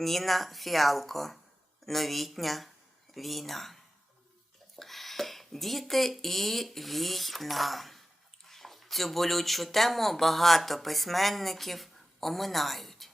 Ніна Фіалко. Новітня війна. Діти і війна. Цю болючу тему багато письменників оминають.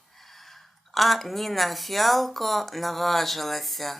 А Ніна Фіалко наважилася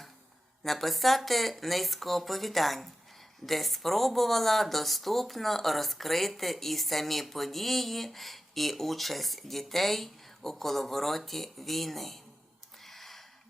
написати низку оповідань, де спробувала доступно розкрити і самі події, і участь дітей у коловороті війни.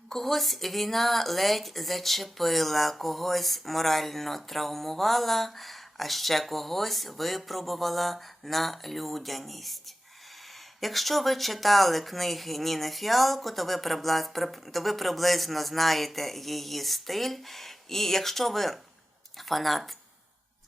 Когось війна ледь зачепила, когось морально травмувала, а ще когось випробувала на людяність. Якщо ви читали книги Ніни Фіалко, то ви, то ви приблизно знаєте її стиль. І якщо ви фанат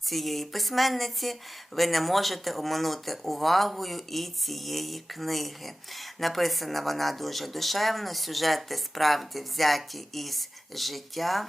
цієї письменниці, ви не можете оминути увагою і цієї книги. Написана вона дуже душевно, сюжети справді взяті із життя.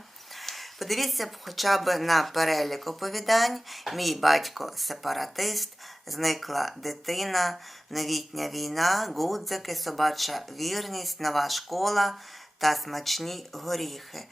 Подивіться хоча б на перелік оповідань. Мій батько сепаратист, зникла дитина, новітня війна, гудзики, собача вірність, нова школа та смачні горіхи.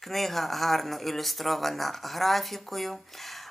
Книга гарно ілюстрована графікою.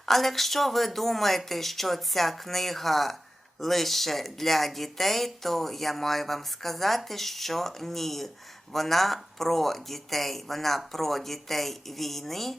Але якщо ви думаєте, що ця книга лише для дітей, то я маю вам сказати, що ні. Вона про дітей, вона про дітей війни.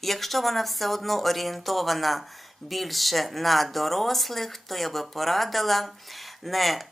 І якщо вона все одно орієнтована більше на дорослих, то я би порадила не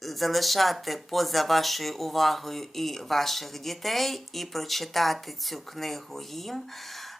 залишати поза вашою увагою і ваших дітей, і прочитати цю книгу їм,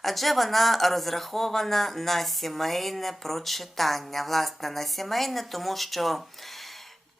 адже вона розрахована на сімейне прочитання. Власне, на сімейне, тому що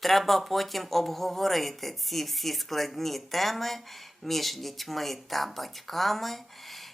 треба потім обговорити ці всі складні теми між дітьми та батьками.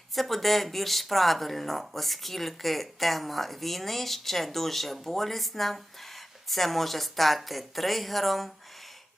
Це буде більш правильно, оскільки тема війни ще дуже болісна. Це може стати тригером.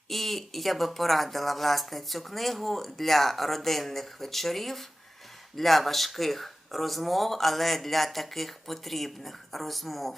І я би порадила власне цю книгу для родинних вечорів, для важких розмов, але для таких потрібних розмов.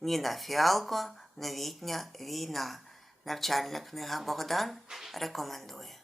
Ніна Фіалко, Новітня війна. Навчальна книга Богдан рекомендує.